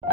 ค่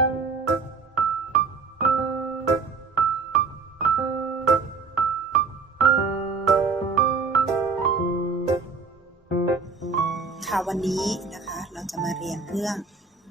ะวันนี้นะคะเราจะมาเรียนเรื่อง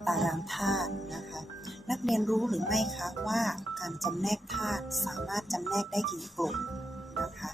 ตารางธาตุนะคะ นักเรียนรู้หรือไม่คะว่าการจำแนกธาตุสามารถจำแนกได้กี่กลุ่มนะคะ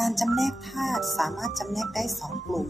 การจำแนกธาตุสามารถจำแนกได้ 2 กลุ่ม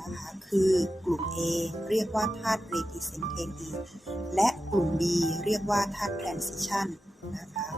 นะคะคือกลุ่ม A เรียกว่าธาตุ representation และกลุ่ม B เรียกว่าธาตุ transition นะคะ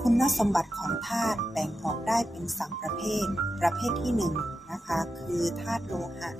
คุณสมบัติของธาตุแบ่งออกได้เป็น3ประเภท ประเภทที่1นะคะคือธาตุโลหะ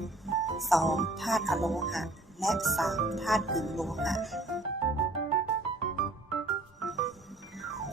2. ธาตุอะโลหะ และ 3. ธาตุกึ่งโลหะ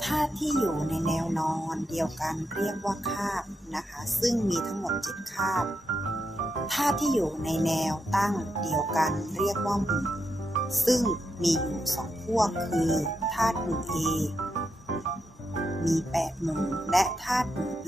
ธาตุที่อยู่ในแนวนอนเดียวกันเรียกว่าคาบนะคะ ซึ่งมีทั้งหมด 7 คาบ ธาตุที่อยู่ในแนวตั้งเดียวกันเรียกว่าหมู่ซึ่งมีอยู่สองพวกคือธาตุหมู่ A มี8หมู่และธาตุหมู่ B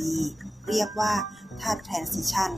เรียกว่าธาตุ transition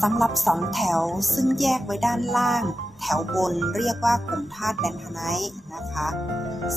สำหรับสองแถวซึ่งแยกไว้ด้านล่าง แถวบนเรียกว่ากลุ่มธาตุแลนทไนท์นะคะ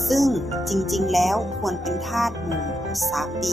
ซึ่งจริงๆแล้วควรเป็นธาตุหมู่ 3D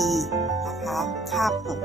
นะคะคาบหก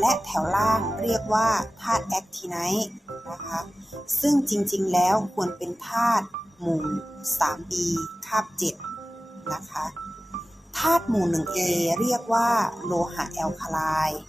และแถวล่างเรียกว่าธาตุแอคทิไนท์นะคะ ซึ่งจริงๆแล้วควรเป็นธาตุหมู่ 3B คาบ7นะคะธาตุหมู่ 1A เรียกว่าโลหะแอลคาไลน์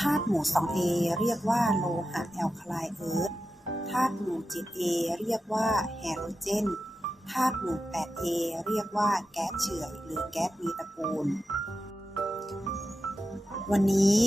ธาตุหมู่ 2A เรียกว่าโลหะแอลคาไลน์เอิร์ธ ธาตุหมู่ 7A เรียกว่าแฮโรเจน ธาตุหมู่ 8A เรียกว่าแก๊สเฉื่อยหรือแก๊สมีตระกูล วันนี้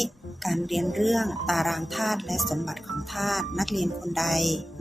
การเรียนเรื่องตารางธาตุและสมบัติของธาตุนักเรียนคนใด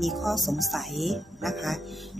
มีข้อสงสัยนะคะ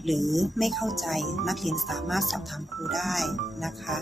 หรือไม่เข้าใจนักเรียนสามารถสอบถามครูได้นะคะ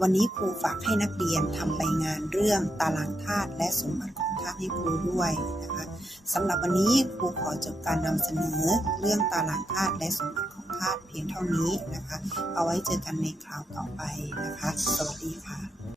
วันนี้ครูฝากให้นักเรียนทำใบงานเรื่องตารางธาตุและสมบัติของธาตุให้ครูด้วยนะคะสำหรับวันนี้ครูขอจบการนำเสนอเรื่องตารางธาตุและสมบัติของธาตุเพียงเท่านี้นะคะ เอาไว้เจอกันในคราวต่อไปนะคะ สวัสดีค่ะ